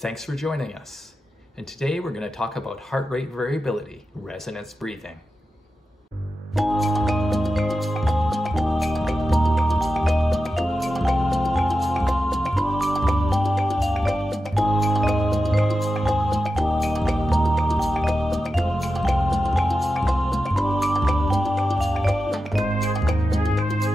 Thanks for joining us. And today we're going to talk about heart rate variability, resonance breathing.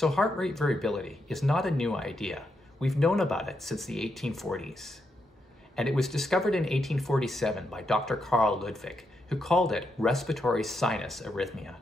So heart rate variability is not a new idea. We've known about it since the 1840s. And it was discovered in 1847 by Dr. Carl Ludwig, who called it respiratory sinus arrhythmia.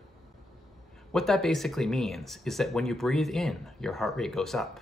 What that basically means is that when you breathe in, your heart rate goes up.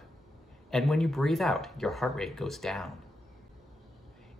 And when you breathe out, your heart rate goes down.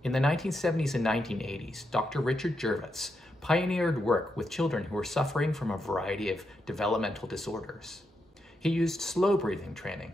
In the 1970s and 1980s, Dr. Richard Gevirtz pioneered work with children who were suffering from a variety of developmental disorders. He used slow breathing training.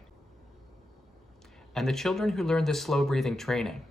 And the children who learned this slow breathing training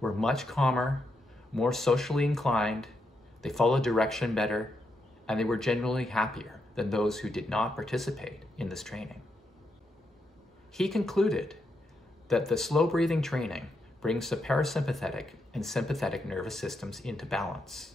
were much calmer, more socially inclined, they followed direction better, and they were generally happier than those who did not participate in this training. He concluded that the slow breathing training brings the parasympathetic and sympathetic nervous systems into balance.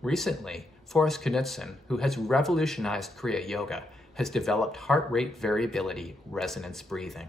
Recently, Forrest Knutson, who has revolutionized Kriya Yoga, has developed heart rate variability resonance breathing.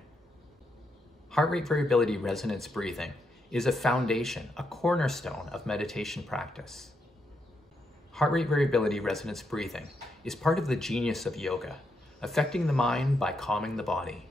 Heart rate variability resonance breathing is a foundation, a cornerstone of meditation practice. Heart rate variability resonance breathing is part of the genius of yoga, affecting the mind by calming the body.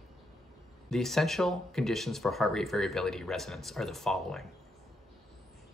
The essential conditions for heart rate variability resonance are the following.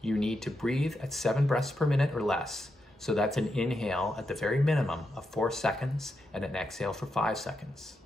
You need to breathe at seven breaths per minute or less so that's an inhale at the very minimum of four seconds and an exhale for five seconds.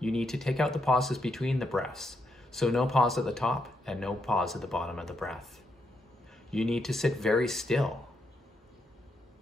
You need to take out the pauses between the breaths, so no pause at the top and no pause at the bottom of the breath. You need to sit very still.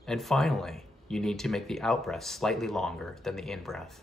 And finally, you need to make the out breath slightly longer than the in breath.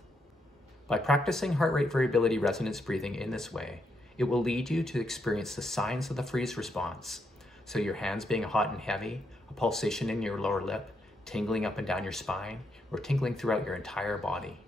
By practicing heart rate variability resonance breathing in this way, it will lead you to experience the signs of the freeze response. So your hands being hot and heavy, a pulsation in your lower lip, tingling up and down your spine, or tingling throughout your entire body.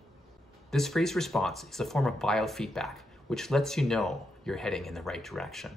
This freeze response is a form of biofeedback, which lets you know you're heading in the right direction.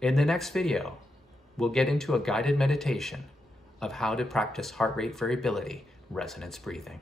In the next video, we'll get into a guided meditation of how to practice heart rate variability resonance breathing.